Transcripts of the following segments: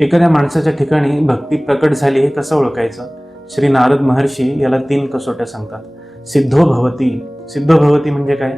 एखाद्या माणसाच्या ठिकाणी भक्ती प्रकट झाली हे कसं ओळखायचं? श्री नारद महर्षी याला तीन कसोट्या सांगतात. सिद्धो भवती. सिद्धो भवती म्हणजे काय?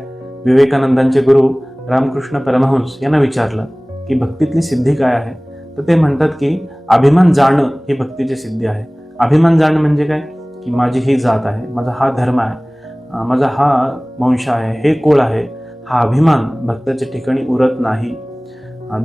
विवेकानंदांचे गुरु रामकृष्ण परमहंस यांना विचारलं की भक्तीतली सिद्धी काय आहे? तर ते म्हणतात की अभिमान जाणं ही भक्तीची सिद्धी आहे. अभिमान जाणं म्हणजे काय? की माझी ही जात आहे माझा हा धर्म आहे माझा हा वंश आहे हे कुळ आहे. हा अभिमान भक्ताच्या ठिकाणी उरत नाही.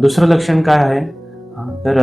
दुसरं लक्षण काय आहे? तर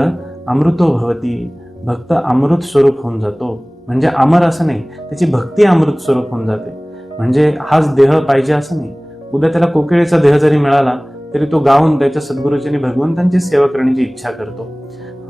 अमृतो भवती भक्त अमृत स्वरूप होऊन जातो. म्हणजे अमर असं नाही त्याची भक्ती अमृत स्वरूप होऊन जाते. म्हणजे हाच देह पाहिजे असं नाही. उद्या त्याला कोकिळेचा देह जरी मिळाला तरी तो गाऊन त्याच्या सद्गुरूच्यानी भगवंतांची सेवा करण्याची इच्छा करतो.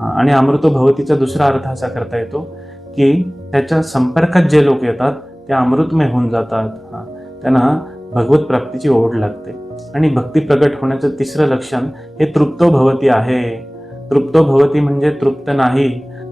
आणि अमृतो भवतीचा दुसरा अर्थ असा करता येतो की त्याच्या संपर्कात जे लोक येतात ते अमृतमय होऊन जातात. त्यांना भगवत प्राप्तीची ओढ लागते. आणि भक्ती प्रगट होण्याचं तिसरं लक्षण हे तृप्तो भवती आहे. तृप्तो भवती म्हणजे तृप्त नाही.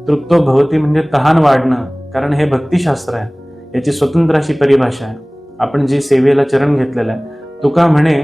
तृप्तो भवती म्हणजे तहान वाढणं कारण हे भक्तिशास्त्र आहे. याची स्वतंत्र अशी परिभाषा आहे. आपण जी सेवेला चरण घेतलेलं आहे तुका म्हणे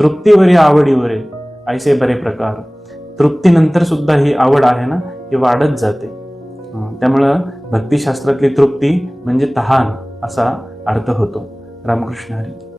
तृप्तीवरी आवडीवरे ऐसे बरे प्रकार. तृप्तीनंतर सुद्धा ही आवड आहे ना ही वाढत जाते. त्यामुळं भक्तिशास्त्रातली तृप्ती म्हणजे तहान असा अर्थ होतो. रामकृष्ण हरी.